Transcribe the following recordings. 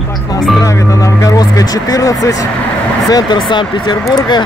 Так, на Страве на Новгородской 14, центр Санкт-Петербурга.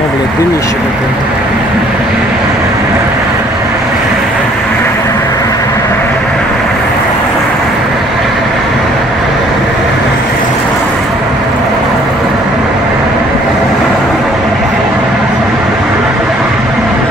О, блядь, дымище какое-то.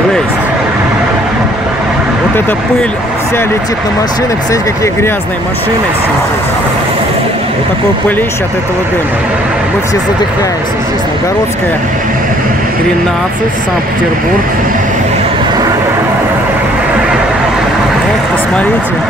Жесть. Вот эта пыль вся летит на машины. Представляете, какие грязные машины здесь. Вот такое пылище от этого дыма. Мы все задыхаемся здесь. Новгородская 13, Санкт-Петербург. Вот, посмотрите.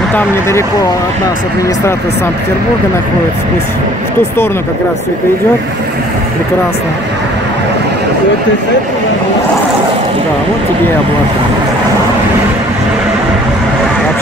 Ну, там недалеко от нас администрация Санкт-Петербурга находится. То в ту сторону как раз все это идет. Прекрасно. Да,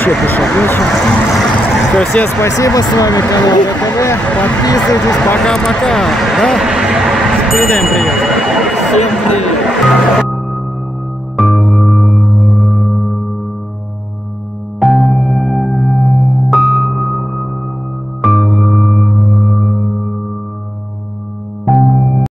Вообще нечем. Все, всем спасибо, с вами канал ВТВ. Подписывайтесь, пока-пока. Да? Передаем привет. Всем привет.